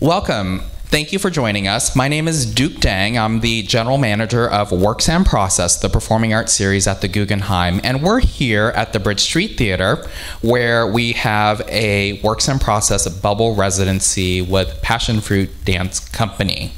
Welcome. Thank you for joining us. My name is Duke Dang. I'm the general manager of Works and Process, the performing arts series at the Guggenheim. And we're here at the Bridge Street Theater where we have a Works and Process bubble residency with Passion Fruit Dance Company.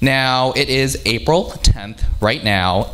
Now, it is April 10th right now.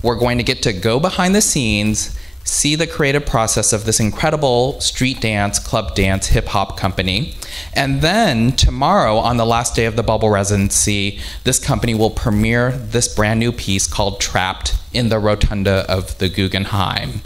We're going to get to go behind the scenes see the creative process of this incredible street dance, club dance, hip hop company. And then tomorrow, on the last day of the bubble residency, this company will premiere this brand new piece called Trapped in the rotunda of the Guggenheim.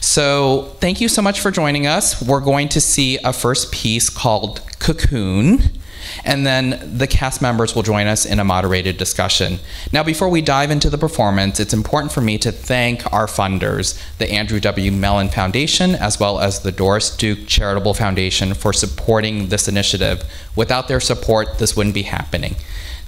So, thank you so much for joining us. We're going to see a first piece called Cocoon. And then the cast members will join us in a moderated discussion. Now, before we dive into the performance, it's important for me to thank our funders, the Andrew W. Mellon Foundation, as well as the Doris Duke Charitable Foundation, for supporting this initiative. Without their support, this wouldn't be happening.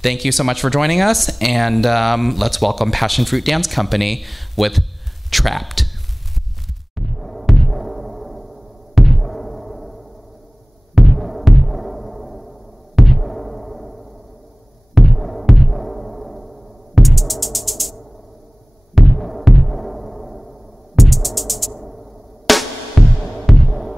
Thank you so much for joining us, and um, let's welcome Passion Fruit Dance Company with Trapped.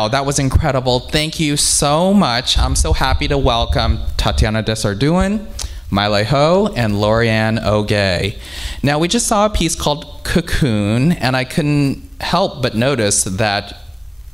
Wow, that was incredible. Thank you so much. I'm so happy to welcome Tatiana Desardouin, Miley Ho, and Lauriane Ogay. Now, we just saw a piece called Cocoon, and I couldn't help but notice that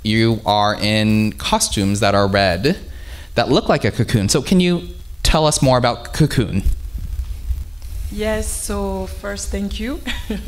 you are in costumes that are red that look like a cocoon. So, can you tell us more about Cocoon? Yes, so first, thank you.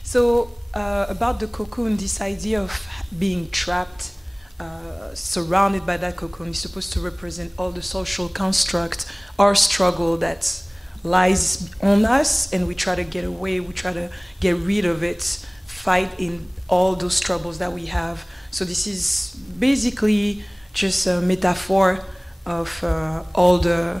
so, uh, about the cocoon, this idea of being trapped, uh, surrounded by that cocoon, is supposed to represent all the social construct, our struggle that lies on us, and we try to get away, we try to get rid of it, fight in all those troubles that we have. So, this is basically just a metaphor of uh, all the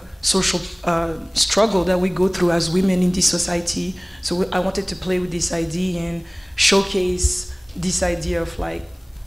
social uh, struggle that we go through as women in this society. So I wanted to play with this idea and showcase this idea of like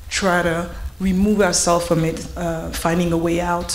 try to remove ourselves from it, uh, finding a way out.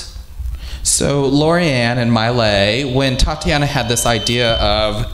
So Lauriane and Mai Lê, when Tatiana had this idea of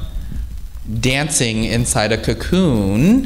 dancing inside a cocoon,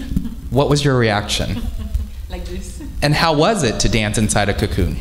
what was your reaction? like this. And how was it to dance inside a cocoon?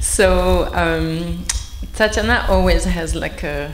So um, Tatiana always has like a,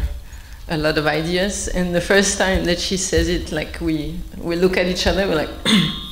a lot of ideas, and the first time that she says it, like we we look at each other, we're like,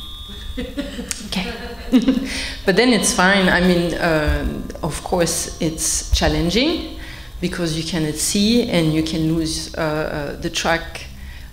okay. but then it's fine. I mean, uh, of course, it's challenging because you cannot see and you can lose uh, uh, the track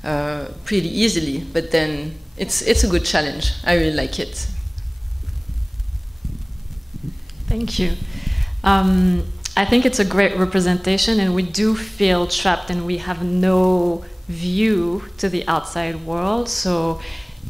uh, pretty easily. But then it's it's a good challenge. I really like it. Thank you. Um, I think it's a great representation, and we do feel trapped and we have no view to the outside world. So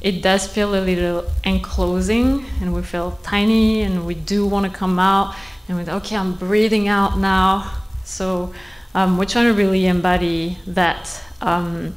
it does feel a little enclosing, and we feel tiny, and we do want to come out. And we're okay, I'm breathing out now. So um, we're trying to really embody that. Um,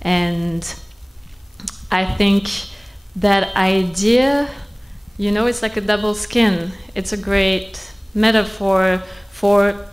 and I think that idea, you know, it's like a double skin. It's a great metaphor for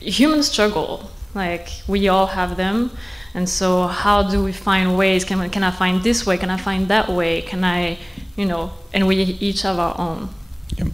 human struggle. Like we all have them. And so how do we find ways? Can, can I find this way? Can I find that way? Can I, you know, and we each have our own. Yep.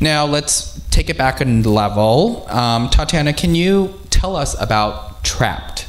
Now let's take it back a level. Um, Tatiana, can you tell us about Trapped?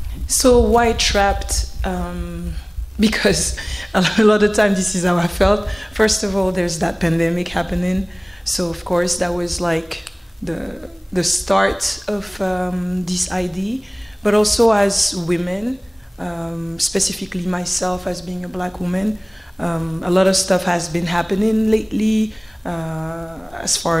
So why trapped? Um, because a lot of time this is how I felt. First of all, there's that pandemic happening, so of course that was like the the start of um, this idea. But also as women, um, specifically myself as being a black woman, um, a lot of stuff has been happening lately uh, as far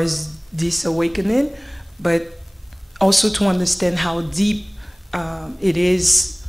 as this awakening, but also to understand how deep um, it is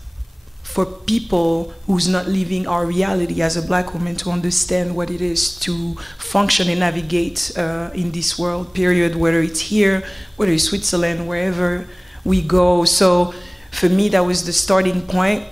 for people who's not living our reality as a black woman to understand what it is to function and navigate uh, in this world period whether it's here whether it's switzerland wherever we go. So for me that was the starting point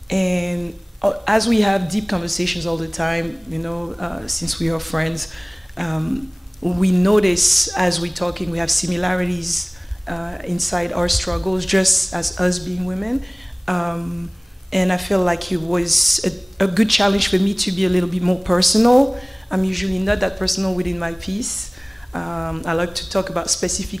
and uh, as we have deep conversations all the time you know uh, since we are friends um, we notice as we're talking we have similarities uh, inside our struggles just as us being women um, and I feel like it was a, a, good challenge for me to be a little bit more personal. I'm usually not that personal within my piece. Um, I like to talk about specific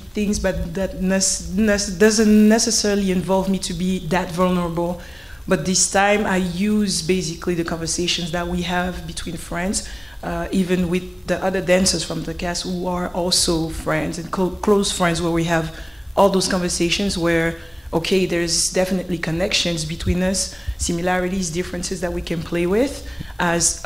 things, but that ne- doesn't necessarily involve me to be that vulnerable. But this time, I use basically the conversations that we have between friends, uh, even with the other dancers from the cast who are also friends and cl- close friends, where we have all those conversations where okay, there's definitely connections between us, similarities, differences that we can play with as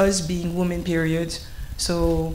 us being women, period. So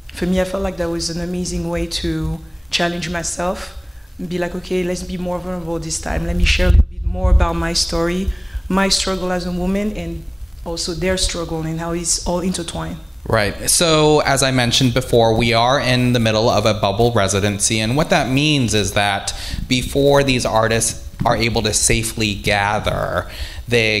for me, I felt like that was an amazing way to challenge myself and be like, okay, let's be more vulnerable this time. Let me share a little bit more about my story, my struggle as a woman, and also their struggle and how it's all intertwined. Right. So, as I mentioned before, we are in the middle of a bubble residency. And what that means is that before these artists are able to safely gather. They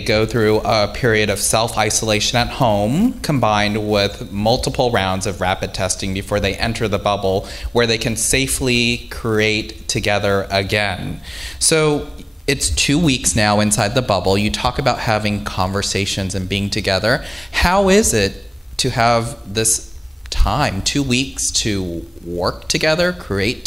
go through a period of self isolation at home combined with multiple rounds of rapid testing before they enter the bubble where they can safely create together again. So it's two weeks now inside the bubble. You talk about having conversations and being together. How is it to have this time, two weeks to work together, create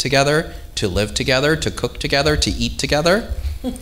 together, to live together, to cook together, to eat together?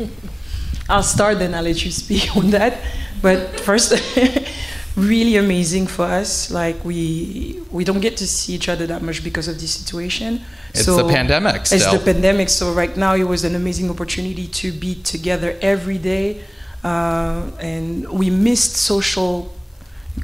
I'll start, then I'll let you speak on that. But first, really amazing for us. Like we we don't get to see each other that much because of this situation. It's so the pandemic. Still. It's the pandemic. So right now, it was an amazing opportunity to be together every day, uh, and we missed social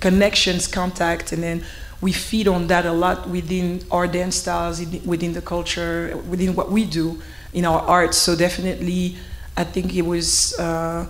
connections, contact, and then we feed on that a lot within our dance styles, within the culture, within what we do in our art. So definitely I think it was uh,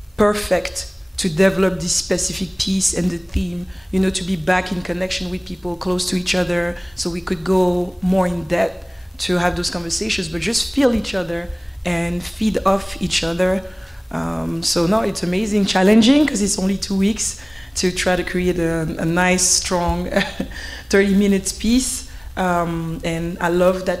perfect to develop this specific piece and the theme, you know, to be back in connection with people close to each other so we could go more in depth to have those conversations, but just feel each other and feed off each other. Um, so no, it's amazing, challenging because it's only two weeks to try to create a, a nice, strong 30 minutes piece. Um, and I love that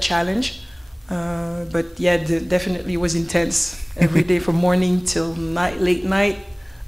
challenge. Uh, but yeah, definitely was intense every day from morning till night, late night,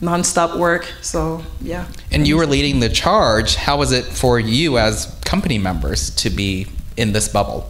nonstop work. So yeah. And you were leading the charge. How was it for you as company members to be in this bubble?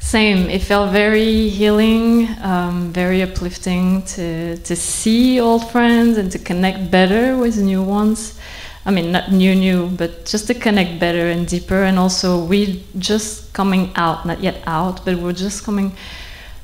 Same. It felt very healing, um, very uplifting to to see old friends and to connect better with new ones. I mean, not new, new, but just to connect better and deeper. And also, we just coming out, not yet out, but we're just coming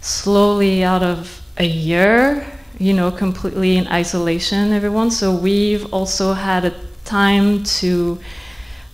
slowly out of a year, you know, completely in isolation, everyone. So we've also had a time to,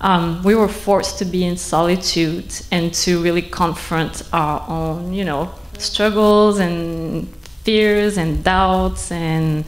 um, we were forced to be in solitude and to really confront our own, you know, struggles and fears and doubts and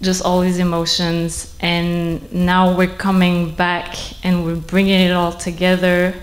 just all these emotions and now we're coming back and we're bringing it all together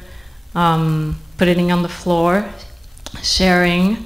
um, putting it on the floor sharing.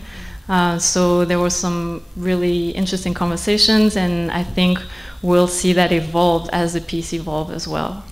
Uh, so there were some really interesting conversations and i think we'll see that evolve as the piece evolve as well.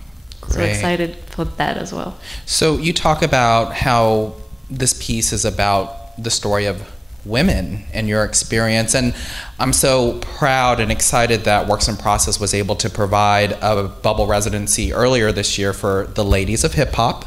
Great. so excited for that as well. So you talk about how this piece is about the story of women and your experience. And I'm so proud and excited that Works and Process was able to provide a bubble residency earlier this year for the ladies of hip hop.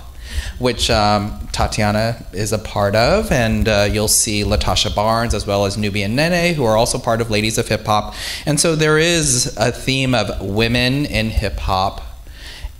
which um, Tatiana is a part of, and uh, you'll see LaTasha Barnes as well as Nubian Nene, who are also part of Ladies of Hip Hop. And so there is a theme of women in hip hop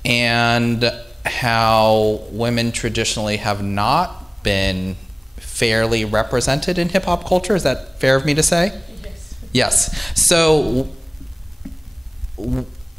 and how women traditionally have not been fairly represented in hip hop culture. Is that fair of me to say? Yes. Yes. So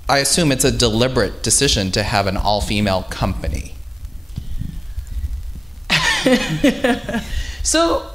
I assume it's a deliberate decision to have an all female company. So,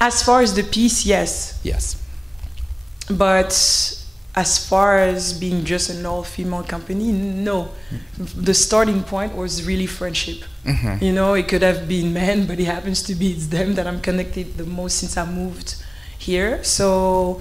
as far as the piece, yes. Yes. But as far as being just an all female company, no. The starting point was really friendship. Mhm. You know, it could have been men, but it happens to be it's them that I'm connected the most since I moved here. So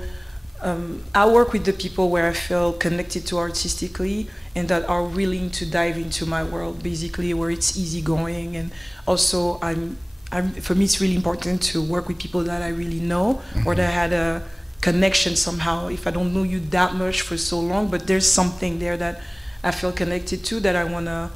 um, I work with the people where I feel connected to artistically and that are willing to dive into my world, basically, where it's easygoing. And also, I'm, I'm, for me, it's really important to work with people that I really know or that I had a connection somehow. If I don't know you that much for so long, but there's something there that I feel connected to that I want to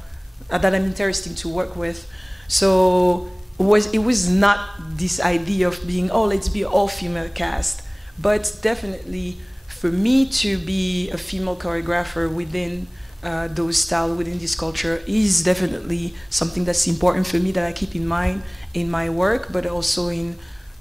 uh, that I'm interesting to work with. So it was it was not this idea of being oh let's be all female cast, but definitely for me to be a female choreographer within uh, those style within this culture is definitely something that's important for me that I keep in mind in my work, but also in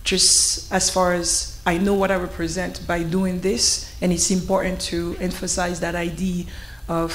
just as far as I know what I represent by doing this, and it's important to emphasize that idea of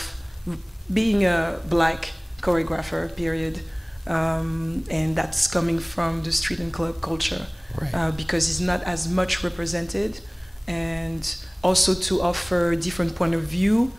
being a black choreographer, period. Um, and that's coming from the street and club culture Right. uh, because it's not as much represented, and also to offer different point of view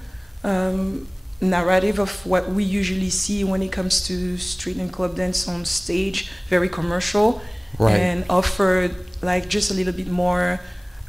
um, narrative of what we usually see when it comes to street and club dance on stage, very commercial, Right. and offer like just a little bit more,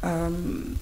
um,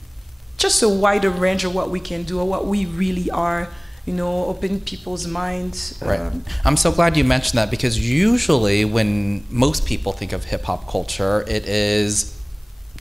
just a wider range of what we can do or what we really are. You know, open people's minds. Right. um, I'm so glad you mentioned that because usually when most people think of hip hop culture, it is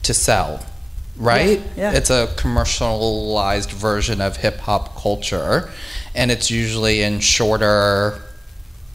to sell, right? Yeah, yeah. It's a commercialized version of hip hop culture, and it's usually in shorter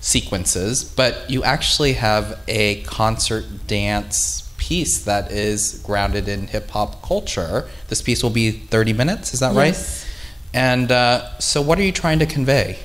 sequences, but you actually have a concert dance piece that is grounded in hip hop culture. This piece will be 30 minutes, is that right? Yes. And uh, so, what are you trying to convey?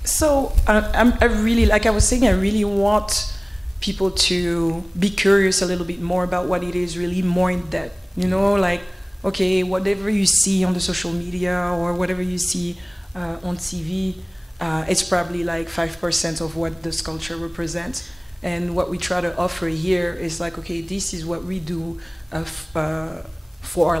So I, I'm, I really, like I was saying, I really want people to be curious a little bit more about what it is really more in depth. You know, like okay, whatever you see on the social media or whatever you see uh, on TV, uh, it's probably like five percent of what the sculpture represents. And what we try to offer here is like, okay, this is what we do uh, uh, for our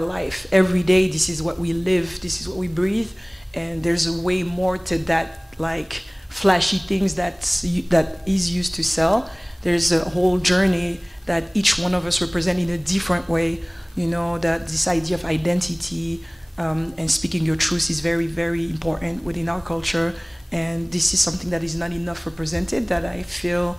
life every day. This is what we live. This is what we breathe. And there's a way more to that, like flashy things that's that is used to sell. There's a whole journey that each one of us represent in a different way. You know that this idea of identity um, and speaking your truth is very, very important within our culture. And this is something that is not enough represented. That I feel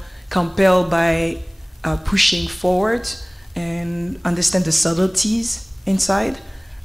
compelled by uh, pushing forward and understand the subtleties inside,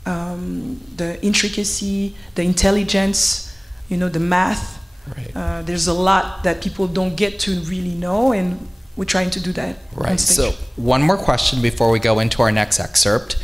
um, the intricacy, the intelligence, you know, the math. Right. Uh, there's a lot that people don't get to really know, and we're trying to do that. Right. So, one more question before we go into our next excerpt.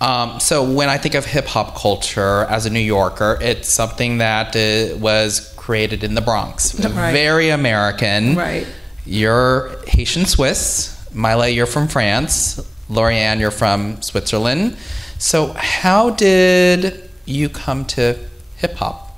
Um, so, when I think of hip hop culture as a New Yorker, it's something that uh, was created in the Bronx. Right. Very American. Right. You're Haitian Swiss. Mai Lê, you're from France. Lauriane, you're from Switzerland. So, how did you come to hip hop?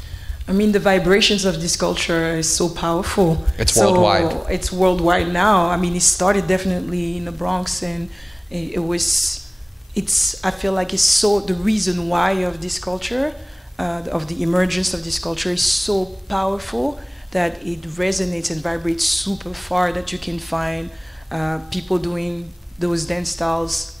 I mean, the vibrations of this culture is so powerful. It's So, worldwide. It's worldwide now. I mean, it started definitely in the Bronx, and it was. It's. I feel like it's so. The reason why of this culture, uh, of the emergence of this culture, is so powerful that it resonates and vibrates super far. That you can find uh, people doing those dance styles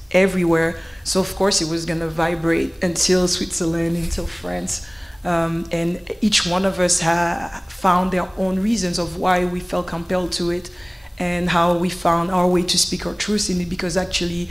everywhere. So of course, it was gonna vibrate until Switzerland, until France. Um, and each one of us ha- found their own reasons of why we felt compelled to it and how we found our way to speak our truth in it because actually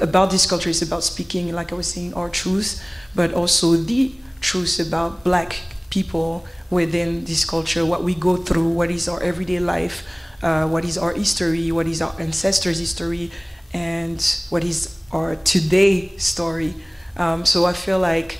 about this culture is about speaking like i was saying our truth but also the truth about black people within this culture, what we go through, what is our everyday life, uh, what is our history, what is our ancestors' history, and what is our today story. Um, so I feel like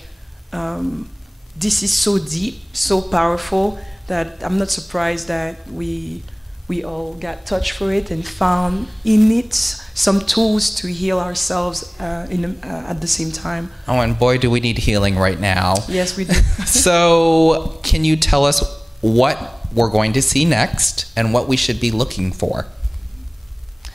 um, this is so deep, so powerful that I'm not surprised that we we all got touched for it and found in it some tools to heal ourselves uh, in, uh, at the same time. Oh, and boy, do we need healing right now. Yes, we do. so, can you tell us what we're going to see next and what we should be looking for?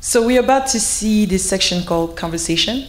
So, we're about to see this section called Conversation,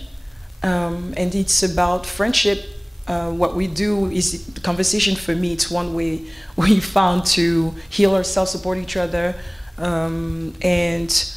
um, and it's about friendship uh, what we do is the conversation for me it's one way we found to heal ourselves support each other um, and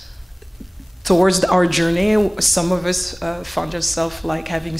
towards our journey some of us uh, found ourselves like having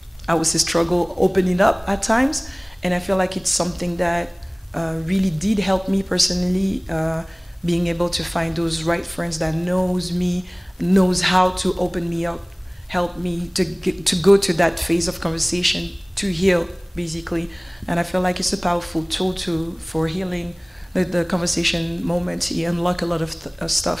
i would say struggle opening up at times and i feel like it's something that uh, really did help me personally uh, being able to find those right friends that knows me knows how to open me up help me to get, to go to that phase of conversation to heal basically. And i feel like it's a powerful tool to for healing. The, the conversation moment You unlock a lot of uh, stuff.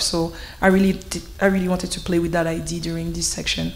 So i really i really wanted to play with that idea during this section.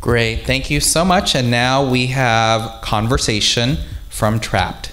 Great. Thank you so much. And now we have conversation from trapped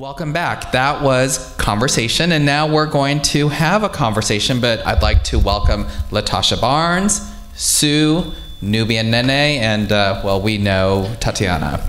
Welcome back. That was conversation, and now we're going to have a conversation. But I'd like to welcome LaTasha Barnes, Soo, Nubian Nene, and uh, well, we know Tatiana.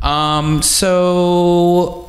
Um, so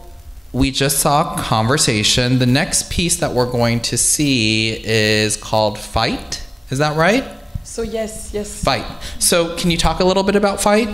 we just saw conversation. The next piece that we're going to see is called Fight. Is that right? So yes, yes. Fight. So can you talk a little bit about Fight?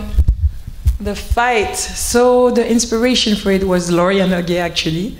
The fight. So the inspiration for it was Lauriane Ogay actually,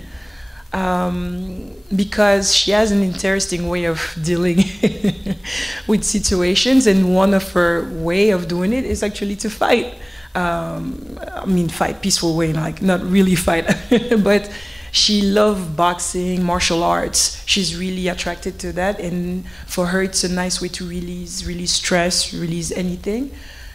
um, because she has an interesting way of dealing with situations, and one of her way of doing it is actually to fight. Um, I mean, fight peaceful way, like not really fight, but she loved boxing, martial arts. She's really attracted to that, and for her, it's a nice way to release, release stress, release anything.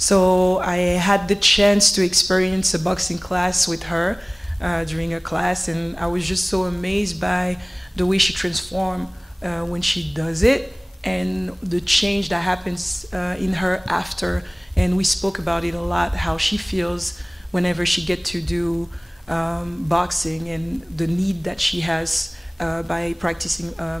So I had the chance to experience a boxing class with her uh, during a class, and I was just so amazed by the way she transformed uh, when she does it and the change that happens uh, in her after. And we spoke about it a lot, how she feels whenever she get to do um, boxing and the need that she has uh, by practicing uh,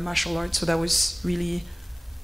martial arts. So that was really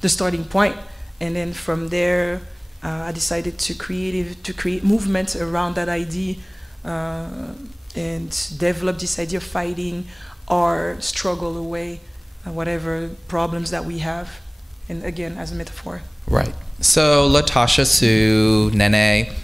the starting point. And then from there, I decided to create to create movements around that idea uh, and develop this idea of fighting or struggle away uh, whatever problems that we have, and again as a metaphor. Right. So LaTasha, Soo, Nene,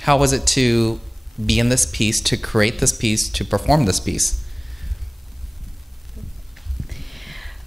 how was it to be in this piece, to create this piece, to perform this piece?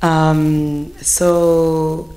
Um, so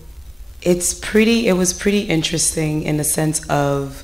it's pretty it was pretty interesting in the sense of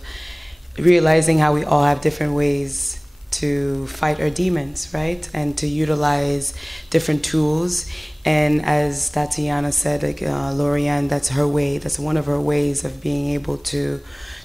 realizing how we all have different ways to fight our demons right? And to utilize different tools. And as tatiana said like uh, Lauriane that's her way that's one of her ways of being able to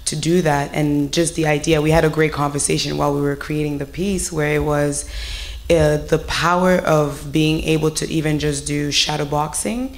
to do that. And just the idea we had a great conversation while we were creating the piece where it was uh, the power of being able to even just do shadow boxing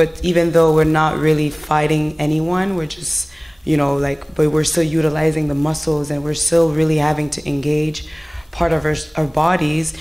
but even though we're not really fighting anyone, we're just, you know, like, but we're still utilizing the muscles and we're still really having to engage part of our, our bodies.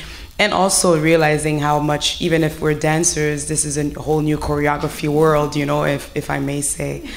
And also realizing how much, even if we're dancers, this is a whole new choreography world, you know, if, if I may say.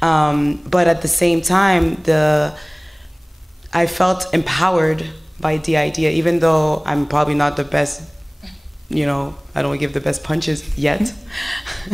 Um, but at the same time, the I felt empowered by the idea, even though I'm probably not the best you know, I don't give the best punches yet.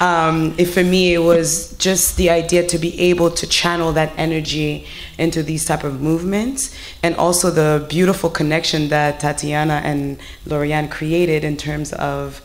um, if for me, it was just the idea to be able to channel that energy into these type of movements, and also the beautiful connection that Tatiana and Lauriane created in terms of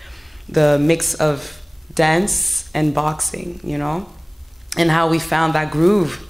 the mix of dance and boxing, you know, and how we found that groove.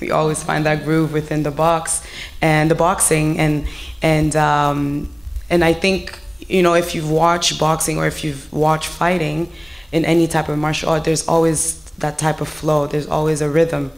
We always find that groove within the box and the boxing, and and um, and I think you know, if you've watched boxing or if you've watched fighting in any type of martial art, there's always that type of flow. There's always a rhythm,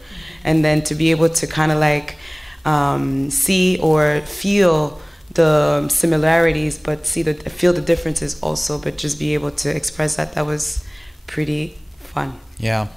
and then to be able to kind of like um, see or feel the similarities, but see the feel the differences also, but just be able to express that. That was pretty fun. Yeah.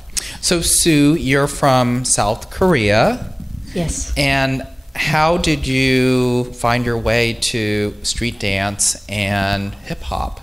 So Soo, you're from South Korea. Yes. And how did you find your way to street dance and hip hop?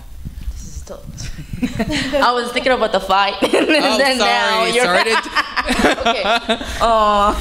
I was thinking about the fight. and oh, then sorry. Now you're sorry to oh.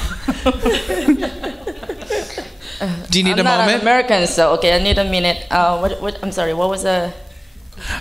Do you need I'm a not moment? An American, so okay, I need a minute. Uh, what, what, I'm sorry. What was the?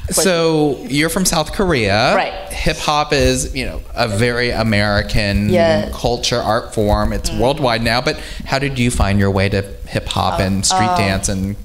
So you're from South Korea. Right. Hip hop is, you know, a very American culture, art form. It's worldwide now. But how did you find your way to hip hop and street um, dance and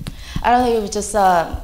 I don't think it was just uh,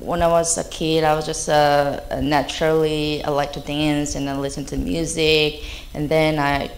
when I was a kid. I was just uh, naturally I like to dance and then listen to music, and then I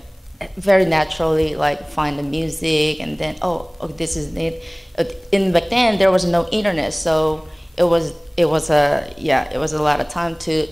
very naturally like find the music, and then oh, oh this is it. In back then there was no internet, so it was it was a yeah it was a lot of time to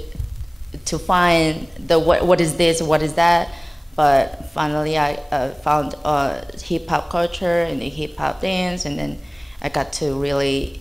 to find the what what is this what is that. But finally, I uh, found uh, hip hop culture and the hip hop dance, and then I got to really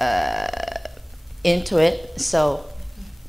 uh, into it. So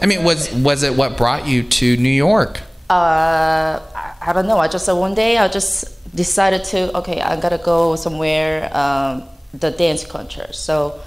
I mean, was was it what brought you to New York? uh, I, don't know. I just uh, one day I just decided to okay, I gotta go somewhere um, the dance culture. So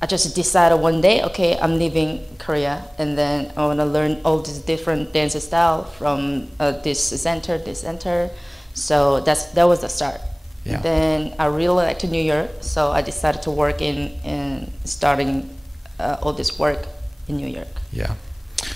I just decided one day, okay, I'm leaving Korea, and then I want to learn all these different dance style from uh, this center, this center. So that's that was the start. Yeah. Then I really liked New York, so I decided to work in in starting uh, all this work in New York. Yeah.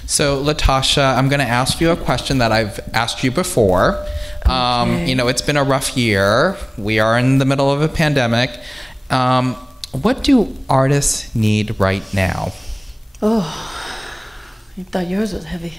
So, LaTasha, I'm going to ask you a question that I've asked you before. Um, you know, it's been a rough year. We are in the middle of a pandemic. Um, what do artists need right now? Oh, I thought yours was heavy.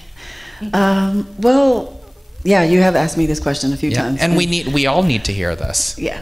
Um, well, yeah, you have asked me this question a few Yeah. times. And we need we all need to hear this. Yeah.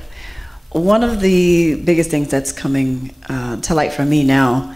One of the biggest things that's coming uh, to light for me now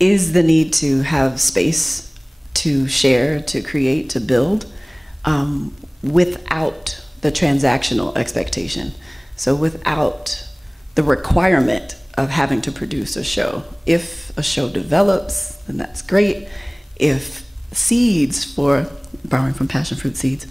is the need to have space to share, to create, to build um, without the transactional expectation. So, without the requirement of having to produce a show. If a show develops, then that's great. If seeds for, borrowing from passion fruit seeds,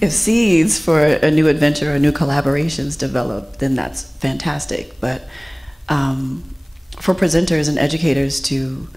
if seeds for a new adventure or new collaborations develop, then that's fantastic. But um, for presenters and educators to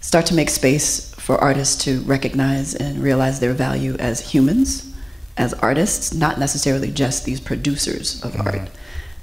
start to make space for artists to recognize and realize their value as humans, as artists, not necessarily just these producers of art.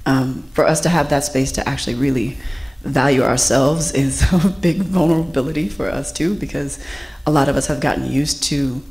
Um, for us to have that space to actually really value ourselves is a big vulnerability for us too, because a lot of us have gotten used to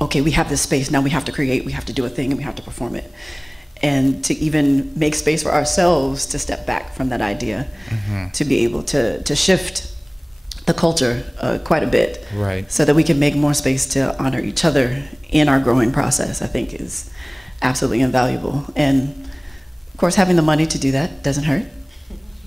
okay, we have this space, now we have to create, we have to do a thing, and we have to perform it. And to even make space for ourselves to step back from that idea, to be able to, to shift the culture uh, quite a bit. Right. So that we can make more space to honor each other in our growing process, I think is absolutely invaluable. And of course, having the money to do that doesn't hurt.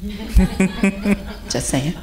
Just saying.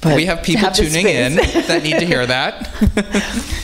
But we have people the tuning in that need to hear that.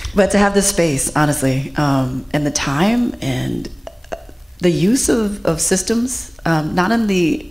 but to have the space, honestly, um, and the time and uh, the use of, of systems, um, not in the,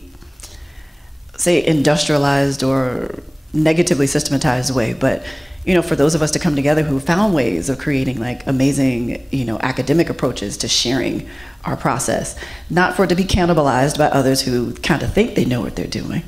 say, industrialized or negatively systematized way, but you know, for those of us to come together who found ways of creating like amazing, you know, academic approaches to sharing our process, not for it to be cannibalized by others who kind of think they know what they're doing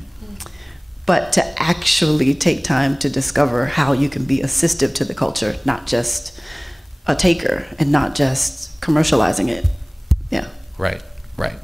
but to actually take time to discover how you can be assistive to the culture, not just a taker and not just commercializing it. Yeah. Right, right.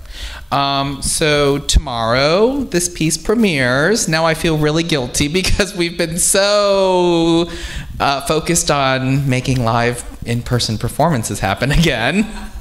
Um, so tomorrow, this piece premieres. Now I feel really guilty because we've been so uh, focused on making live in-person performances happen again.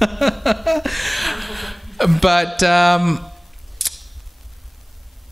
but um,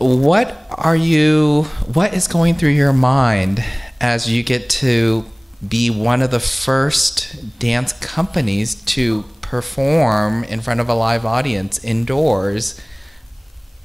what are you? What is going through your mind as you get to be one of the first dance companies to perform in front of a live audience indoors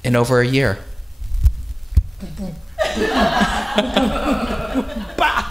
in over a year.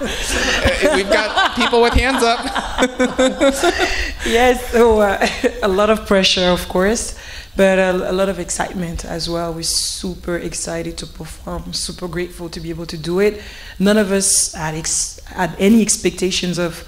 Uh, We've got people with hands up. yes, so uh, a lot of pressure, of course, but a, a lot of excitement as well. We're super excited to perform, super grateful to be able to do it. None of us had, ex- had any expectations of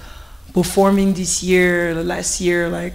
performing this year, last year. Like,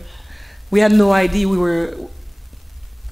we had no idea we were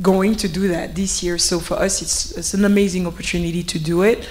going to do that this year. So for us, it's, it's an amazing opportunity to do it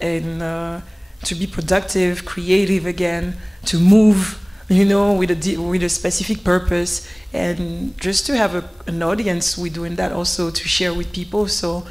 and uh, to be productive, creative again, to move, you know, with a with a specific purpose, and just to have a, an audience. We're doing that also to share with people. So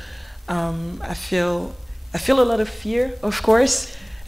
um, I feel I feel a lot of fear, of course.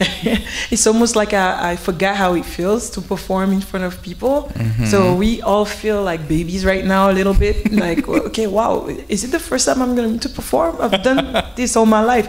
it's almost like I, I forgot how it feels to perform in front of people. So we all feel like babies right now a little bit. Like, okay, wow, is it the first time I'm going to perform? I've done this all my life.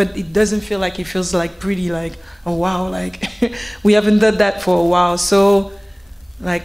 But it doesn't feel like it feels like pretty like, oh wow, like we haven't done that for a while. So like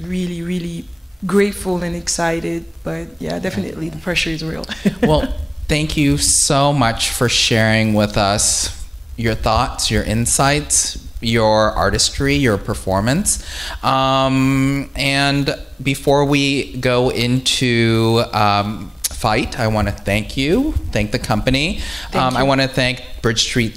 really, really grateful and excited. But yeah, definitely the pressure is real. well, thank you so much for sharing with us your thoughts, your insights, your artistry, your performance. Um, and before we go into um, fight, I want to thank you, thank the company. um, I want to thank Bridge Street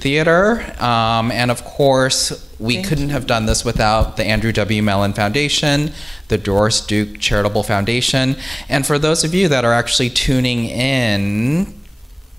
Theater. Um, and of course, we couldn't have done this without the Andrew W. Mellon Foundation, the Doris Duke Charitable Foundation. And for those of you that are actually tuning in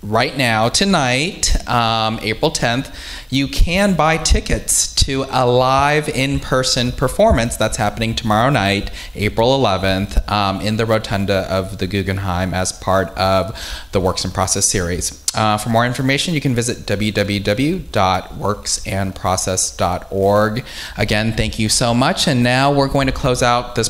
right now, tonight, um, April 10th, you can buy tickets to a live in person performance that's happening tomorrow night, April 11th, um, in the rotunda of the Guggenheim as part of the Works and Process series. Uh, for more information, you can visit www.worksandprocess.org. Again, thank you so much. And now we're going to close out this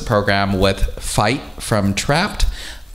program with Fight from Trapped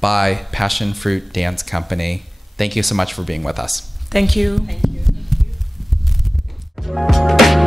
by Passion Fruit Dance Company. Thank you so much for being with us. Thank you. Thank you. Thank you.